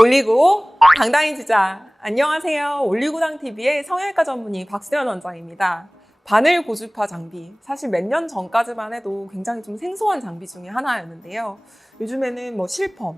올리고 당당히 지자. 안녕하세요. 올리고당 TV의 성형외과 전문의 박수현 원장입니다. 바늘 고주파 장비. 사실 몇 년 전까지만 해도 굉장히 좀 생소한 장비 중에 하나였는데요. 요즘에는 뭐 실펌,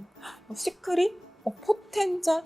뭐 시크릿, 어, 포텐자,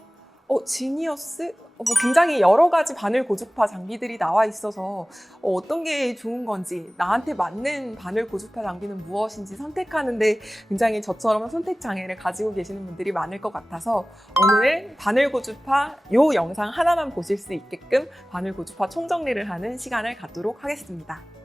어, 지니어스, 어, 뭐 굉장히 여러 가지 바늘 고주파 장비들이 나와 있어서 어, 떤게 좋은 건지 나한테 맞는 바늘 고주파 장비는 무엇인지 선택하는데 굉장히 저처럼 선택 장애를 가지고 계시는 분들이 많을 것 같아서 오늘 바늘 고주파 요 영상 하나만 보실 수 있게끔 바늘 고주파 총정리를 하는 시간을 갖도록 하겠습니다.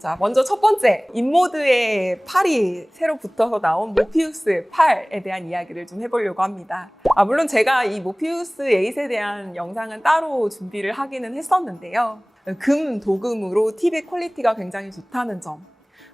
자, 먼저 첫 번째, 인모드의 팔이 새로 붙어서 나온 모피우스 팔에 대한 이야기를 좀 해보려고 합니다. 아, 물론 제가 이 모피우스 8에 대한 영상은 따로 준비를 하기는 했었는데요. 금 도금으로 팁의 퀄리티가 굉장히 좋다는 점,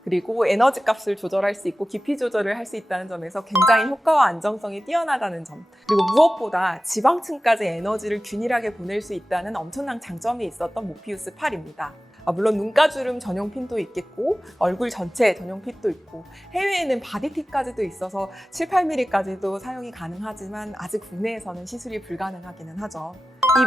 그리고 에너지 값을 조절할 수 있고 깊이 조절을 할 수 있다는 점에서 굉장히 효과와 안정성이 뛰어나다는 점 그리고 무엇보다 지방층까지 에너지를 균일하게 보낼 수 있다는 엄청난 장점이 있었던 모피우스 8입니다. 아, 물론 눈가주름 전용 핀도 있겠고 얼굴 전체 전용 핀도 있고 해외에는 바디팁까지도 있어서 7, 8mm까지도 사용이 가능하지만 아직 국내에서는 시술이 불가능하기는 하죠. 이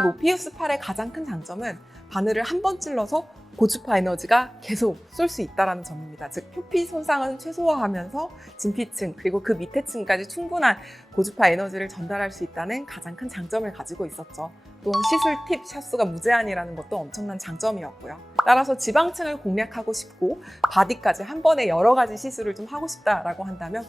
모피우스 8의 가장 큰 장점은 바늘을 한 번 찔러서 고주파 에너지가 계속 쏠 수 있다는 점입니다. 즉 표피 손상은 최소화하면서 진피층 그리고 그 밑에 층까지 충분한 고주파 에너지를 전달할 수 있다는 가장 큰 장점을 가지고 있었죠. 또한 시술 팁 샷수가 무제한이라는 것도 엄청난 장점이었고요. 따라서 지방층을 공략하고 싶고 바디까지 한 번에 여러 가지 시술을 좀 하고 싶다라고 한다면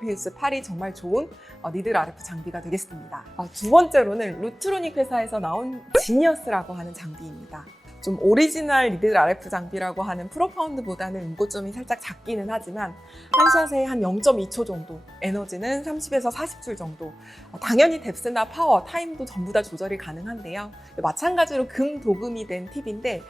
비우스 8이 정말 좋은 어, 니들 RF 장비가 되겠습니다. 어, 두 번째로는 루트로닉 회사에서 나온 지니어스라고 하는 장비입니다. 좀 오리지널 리들 RF 장비라고 하는 프로파운드보다는 응고점이 살짝 작기는 하지만 한 샷에 한 0.2초 정도, 에너지는 30에서 40줄 정도. 어, 당연히 뎁스나 파워, 타임도 전부 다 조절이 가능한데요. 마찬가지로 금 도금이 된 팁인데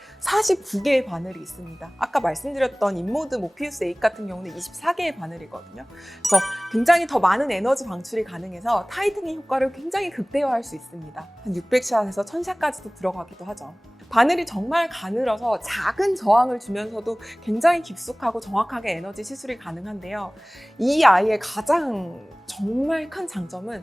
49개의 바늘이 있습니다. 아까 말씀드렸던 인모드 모피우스 8 같은 경우는 24개의 바늘이거든요. 그래서 굉장히 더 많은 에너지 방출이 가능해서 타이트닝 효과를 굉장히 극대화할 수 있습니다. 한 600샷에서 1000샷까지도 들어가기도 하죠. 바늘이 정말 가늘어서 작은 저항을 주면서도 굉장히 깊숙하고 정확하게 에너지 시술이 가능한데요. 이 아이의 가장 정말 큰 장점은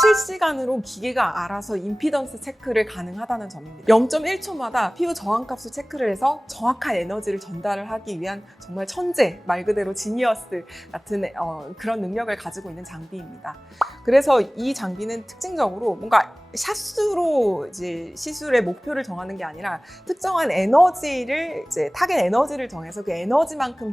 실시간으로 기계가 알아서 임피던스 체크를 가능하다는 점입니다. 0.1초마다 피부 저항값을 체크를 해서 정확한 에너지를 전달을 하기 위한 정말 천재, 말 그대로 지니어스 같은 어, 그런 능력을 가지고 있는 장비입니다. 그래서 이 장비는 특징적으로 뭔가 샷수로 이제 시술의 목표를 정하는 게 아니라 특정한 에너지를 이제 타겟 에너지를 정해서 그 에너지만큼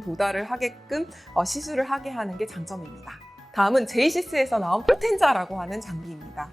도달을 하게끔 어, 시술을 하게 하는 게 장점입니다. 다음은 제이시스에서 나온 포텐자라고 하는 장비입니다.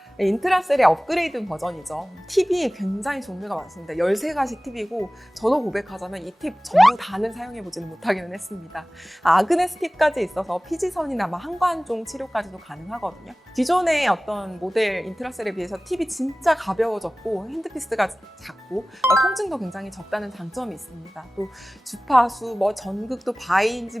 인트라셀의 업그레이드 버전이죠. 팁이 굉장히 종류가 많습니다. 13가지 팁이고 저도 고백하자면 이 팁 전부 다는 사용해보지는 못하기는 했습니다. 아그네스 팁까지 있어서 피지선이나 막 한관종 치료까지도 가능하거든요. 기존의 어떤 모델 인트라셀에 비해서 팁이 진짜 가벼워졌고 핸드피스가 작고 어, 통증도 굉장히 적다는 장점이 있습니다. 또 주파수, 뭐 전극도 바이인지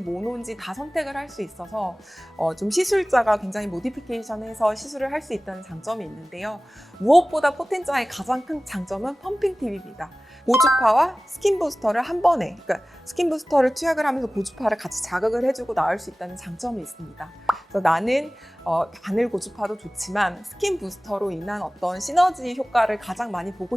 모노인지 다 선택을 할 수 있어서 어, 좀 시술자가 굉장히 모디피케이션해서 시술을 할 수 있다는 장점이 있는데요. 무엇보다 포텐자의 가장 큰 장점은 펌핑 팁입니다. 고주파와 스킨 부스터를 한 번에, 그러니까 스킨 부스터를 투약을 하면서 고주파를 같이 자극을 해주고 나올 수 있다는 장점이 있습니다. 그래서 나는 어, 바늘 고주파도 좋지만 스킨 부스터로 인한 어떤 시너지 효과를 가장 많이 보고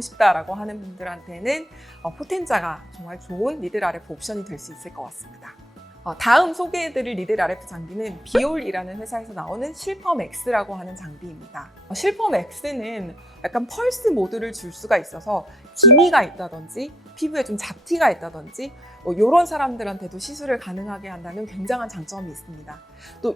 싶다라고 하는 분들한테는 어, 포텐자가 정말 좋은 리들 RF 옵션이 될 수 있을 것 같습니다. 어, 다음 소개해드릴 리들 RF 장비는 비올이라는 회사에서 나오는 실펌 X라고 하는 장비입니다. 어, 실펌 X는 약간 펄스 모드를 줄 수가 있어서 기미가 있다든지 피부에 좀 잡티가 있다든지 이런 사람들한테도 시술을 가능하게 한다는 굉장한 장점이 있습니다. 또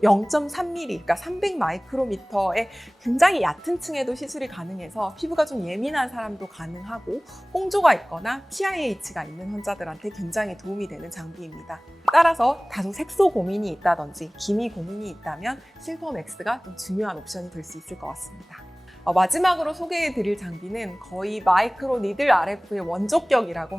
0.3mm, 그러니까 300 마이크로미터의 굉장히 얕은 층에도 시술이 가능해서 피부가 좀 예민한 사람도 가능하고 홍조가 있거나 PIH가 있는 환자들한테 굉장히 도움이 되는 장비입니다. 따라서 다소 색소 고민이 있다든지 기미 고민이 있다면 X가 좀 중요한 옵션이 될 수 있을 것 같습니다. 어, 마지막으로 소개해 드릴 장비는 거의 마이크로 니들 RF의 원조격이라고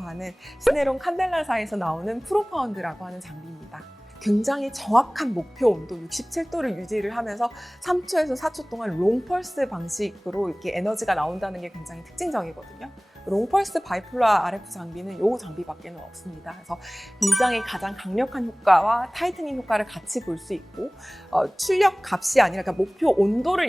하는 시네론 칸델라사에서 나오는 프로파운드라고 하는 장비입니다. 굉장히 정확한 목표 온도 67도를 유지를 하면서 3초에서 4초 동안 롱펄스 방식으로 이렇게 에너지가 나온다는 게 굉장히 특징적이거든요. 롱펄스 바이폴라 RF 장비는 이 장비밖에 는 없습니다. 그래서 굉장히 가장 강력한 효과와 타이트닝 효과를 같이 볼 수 있고 어, 출력 값이 아니라 그러니까 목표 온도를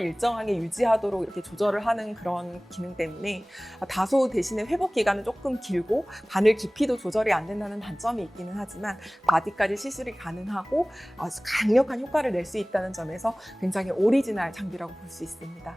일정하게 유지하도록 이렇게 조절을 하는 그런 기능 때문에 다소 대신에 회복 기간은 조금 길고 바늘 깊이도 조절이 안 된다는 단점이 있기는 하지만 바디까지 시술이 가능하고 어, 강력한 효과를 낼 수 있다는 점에서 굉장히 오리지널 장비라고 볼 수 있습니다.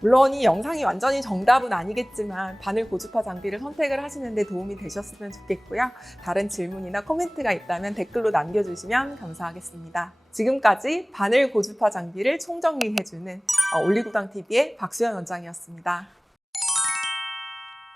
물론 이 영상이 완전히 정답은 아니겠지만 바늘 고주파 장비를 선택을 하시는데 도움이 되셨으면 좋겠고요. 다른 질문이나 코멘트가 있다면 댓글로 남겨주시면 감사하겠습니다. 지금까지 바늘 고주파 장비를 총정리해주는 어, 올리고당 TV의 박수현 원장이었습니다.